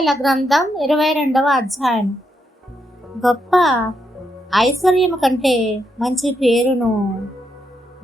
సామెతల గ్రంథం ఇరవై రెండవ అధ్యాయం. గొప్ప ఐశ్వర్యము కంటే మంచి పేరును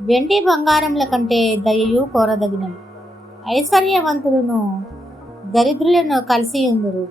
వెండి బంగారముల కంటే దయయు కోరదగినవి ఐశ్వర్యవంతులను దరిద్రులను కలిసి ఉందరు.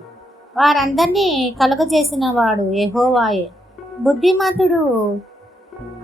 వారందరినీ కలుగజేసిన వాడు ఎహోవాయే బుద్ధిమంతుడు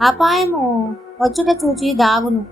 అపాయము వచ్చుట చూచి దాగును.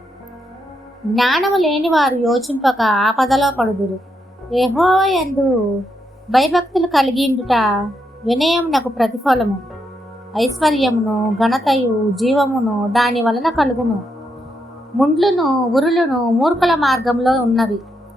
జ్ఞానము లేని వారు యోచింపక ఆపదలో పడుదురు. ఎందు భయభక్తులు కలిగిండుట వినయమునకు ప్రతిఫలము. ఐశ్వర్యమును ఘనతయు జీవమును దాని వలన కలుగును. ముండ్లును ఉరులను మూర్ఖుల మార్గంలో ఉన్నవి.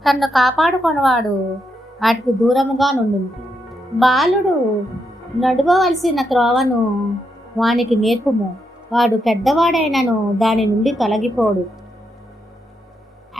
తన్ను కాపాడుకునేవాడు వాటికి దూరముగా నుండును. బాలుడు నడవవలసిన త్రోవను వానికి నేర్పుము. వాడు పెద్దవాడైనను దాని నుండి తొలగిపోడు.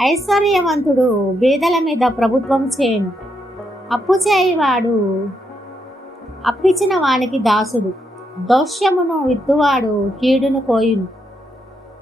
ఐశ్వర్యవంతుడు బీదల మీద ప్రభుత్వం చేయను. అప్పు చేయవాడు. అప్పిచ్చిన వానికి దాసుడు. దోష్యమును విత్తువాడు కీడును కోయును.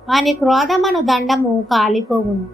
వాని క్రోధమను దండము కాలిపోవును.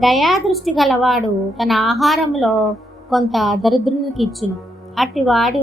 దయాదృష్టి గలవాడు తన ఆహారంలో కొంత దరిద్రునికి ఇచ్చును అట్టివాడు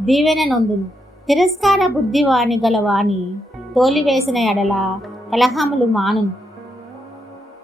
దీవెన నొందును. తిరస్కార బుద్ధి వాని గలవాని తోలివేసిన ఎడల కలహములు మానును.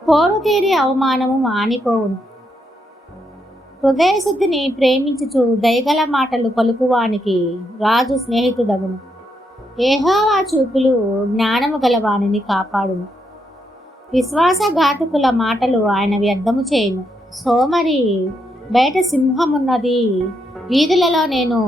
పోరు తీరి అవమానము మానిపోవును. హృదయశుద్ధిని ప్రేమించుచు దయగల మాటలు పలుకువానికి రాజు స్నేహితుడగును. ఏహోవా చూపులు జ్ఞానము గలవాణిని కాపాడును. విశ్వాసఘాతకుల మాటలు ఆయన వ్యర్థము చేయను. సోమరి బయట సింహమున్నది వీధులలో నేను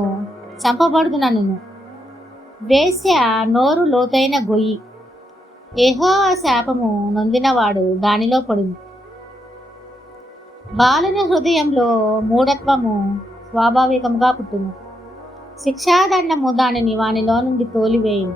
చంపబడుదునను వేశ్య నోరు లోతైన గొయ్యి. ఏహోవా శాపము నొందినవాడు దానిలో పడును. బాలుని హృదయంలో మూఢత్వము స్వాభావికంగా పుట్టును. శిక్షాదండము దానిని వానిలో నుండి తోలివేయు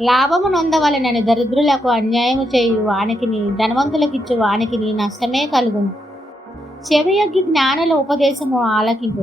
లాభము నొందవలనని దరిద్రులకు అన్యాయము చేయు వానికిని ధనవంతులకిచ్చు వానికిని నష్టమే కలుగును. చెవియగ్గి జ్ఞానుల ఉపదేశము ఆలకింపు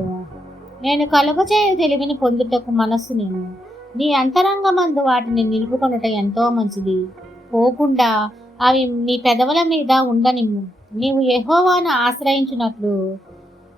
నేను కలుగచేయ తెలివిని పొందుటకు మనస్సు నేను. నీ అంతరంగమందు వాటిని నిలుపుకొనుట ఎంతో మంచిది. పోకుండా అవి నీ పెదవుల మీద ఉండనిమ్ము. నీవు యహోవాను ఆశ్రయించినట్లు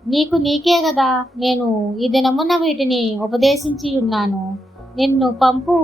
నీకు నీకే కదా నేను ఈ దినమున వీటిని ఉపదేశించి ఉన్నాను. నిన్ను పంపు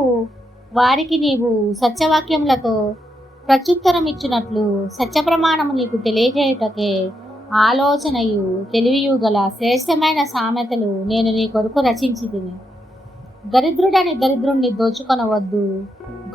వారికి నీవు సత్యవాక్యములతో ప్రత్యుత్తరం ఇచ్చినట్లు సత్య నీకు తెలియజేయుటకే ఆలోచనయు తెలివియు గల శ్రేష్టమైన సామెతలు నేను నీ కొరకు రచించి తిని దరిద్రుడని దరిద్రుణ్ణి దోచుకొనవద్దు.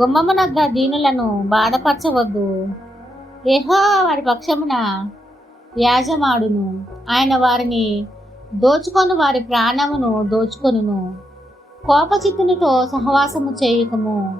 గుమ్మమునద్ద దీనులను బాధపరచవద్దు. ఏహో వారి పక్షమున యాజమాడును. ఆయన వారిని దోచుకొని వారి ప్రాణమును దోచుకొనును. కోపచిత్తునితో సహవాసము చేయకము.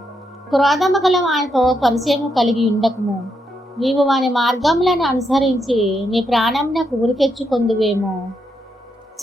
క్రోధము గల ఆయనతో పరిచయము కలిగి ఉండకము. నీవు వాని మార్గములను అనుసరించి నీ ప్రాణమునకు ఉరి తెచ్చుకొందువేమో.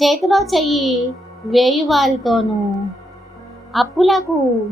చేతిలో చెయ్యి వేయు వారితోనూ అప్పులకు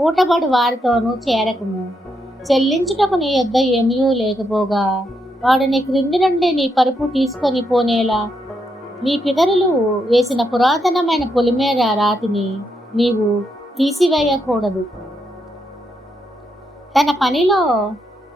పూటబడి వారితోనూ చేరకము. చెల్లించుటకు నీ యొద్ద ఏమీ లేకపోగా. వాడు నీ క్రింది నుండి నీ పరుపు తీసుకొని పోనేలా. నీ పితరులు వేసిన పురాతనమైన పొలిమేర రాతిని నీవు తీసివేయకూడదు. తన పనిలో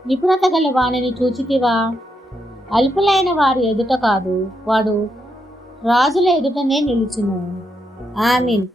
నిపుణత గల వాణిని చూచితివా? అల్పులైన వారి ఎదుట కాదు. వాడు రాజుల ఎదుటనే నిలుచును. ఆమీన్.